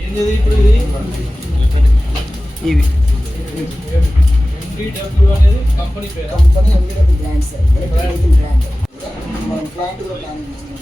ఏంది ఇప్పుడు ఇది ఇవి ఎండిడబ్ల్యూ అనేది కంపెనీ పేరు company MBW brand sir electric vehicle brand మనం ప్లాంట్ కూడా ప్లాన్ చేస్తున్నాం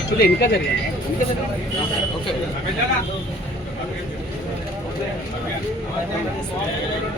ఇప్పుడు ఇంకా జరిగింది ఇంకా జరిగింది ఓకే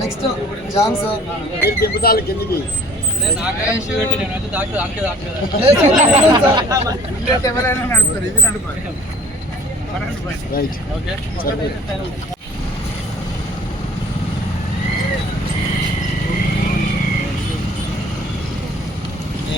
నెక్స్ట్ జామ్ సార్ మీరు దింపుతాలి కిందికి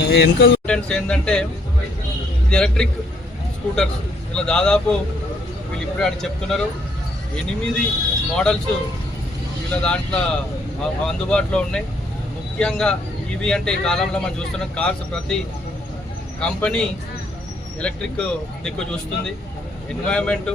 వెనుక ఇంపార్టెన్స్ ఏంటంటే ఇది ఎలక్ట్రిక్ స్కూటర్స్ ఇలా దాదాపు వీళ్ళు ఇప్పుడే అని చెప్తున్నారు. ఎనిమిది మోడల్స్ వీళ్ళ దాంట్లో అందుబాటులో ఉన్నాయి. ముఖ్యంగా ఇవి అంటే ఈ కాలంలో మనం చూస్తున్న కార్స్ ప్రతి కంపెనీ ఎలక్ట్రిక్ దిక్కు చూస్తుంది. ఎన్వైరన్మెంట్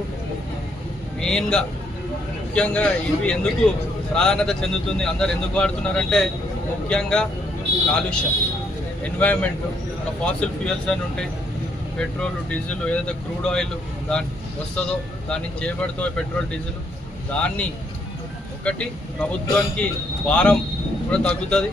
మెయిన్గా ముఖ్యంగా ఇవి ఎందుకు ప్రాధాన్యత చెందుతుంది అందరు ఎందుకు వాడుతున్నారంటే ముఖ్యంగా కాలుష్యం. ఎన్వైరన్మెంట్ మన ఫాసిల్ ఫ్యూయల్స్ అని ఉంటాయి పెట్రోల్ డీజిల్ ఏదైతే క్రూడ్ ఆయిల్ దాని వస్తుందో దాన్ని నుంచి చేయబడుతో పెట్రోల్ డీజిల్ దాన్ని ఒకటి ప్రభుత్వానికి భారం కూడా తగ్గుతుంది.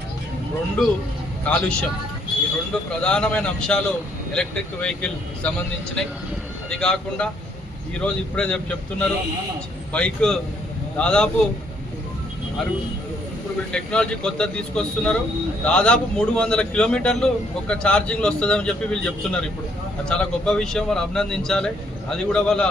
రెండు కాలుష్యం. ఈ రెండు ప్రధానమైన అంశాలు ఎలక్ట్రిక్ వెహికల్ సంబంధించినవి అది కాకుండా ఈరోజు ఇప్పుడే చెప్తున్నారు బైక్ దాదాపు అరు ఇప్పుడు టెక్నాలజీ కొత్తది తీసుకొస్తున్నారు దాదాపు మూడు వందల కిలోమీటర్లు ఒక ఛార్జింగ్లో వస్తుందని చెప్పి వీళ్ళు చెప్తున్నారు ఇప్పుడు. అది చాలా గొప్ప విషయం మనం అభినందించాలి. అది కూడా వాళ్ళ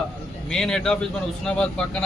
మెయిన్ హెడ్ ఆఫీస్ మన హుస్నాబాద్ పక్కన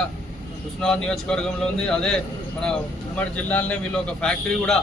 హుస్నాబాద్ నియోజకవర్గంలో ఉంది. అదే మన ఉమ్మడి జిల్లాలోనే వీళ్ళు ఒక ఫ్యాక్టరీ కూడా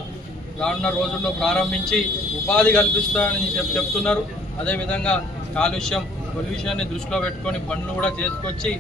రానున్న రోజుల్లో ప్రారంభించి ఉపాధి కల్పిస్తారని చెప్ చెప్తున్నారు. అదేవిధంగా కాలుష్యం పొల్యూషన్ని దృష్టిలో పెట్టుకొని పనులు కూడా చేసుకొచ్చి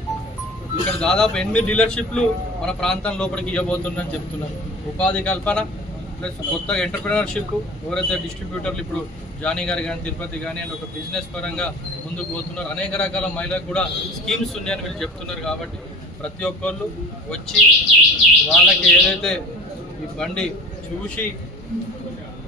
ఇక్కడ దాదాపు ఎనిమిది డీలర్షిప్లు మన ప్రాంతం లోపలికి ఇవ్వబోతుందని చెప్తున్నారు. ఉపాధి కల్పన ప్లస్ కొత్త ఎంటర్ప్రినర్షిప్ ఎవరైతే డిస్ట్రిబ్యూటర్లు ఇప్పుడు జానీ గారు కానీ తిరుపతి కానీ అండ్ ఒక బిజినెస్ పరంగా ముందుకు పోతున్నారు. అనేక రకాల మహిళలకు కూడా స్కీమ్స్ ఉన్నాయని వీళ్ళు చెప్తున్నారు కాబట్టి ప్రతి ఒక్కళ్ళు వచ్చి వాళ్ళకి ఏదైతే ఈ బండి చూసి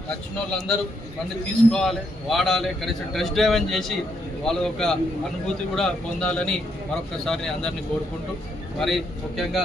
నచ్చిన వాళ్ళందరూ బండి తీసుకోవాలి వాడాలి కనీసం టెస్ట్ డ్రైవ్ అని చేసి వాళ్ళ ఒక అనుభూతి కూడా పొందాలని మరొకసారి అందరినీ కోరుకుంటూ మరి ముఖ్యంగా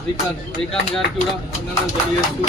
శ్రీకాంత్ శ్రీకాంత్ గారికి కూడా అభినందనలు తెలియజేస్తూ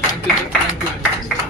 థ్యాంక్ యూ థ్యాంక్ యూ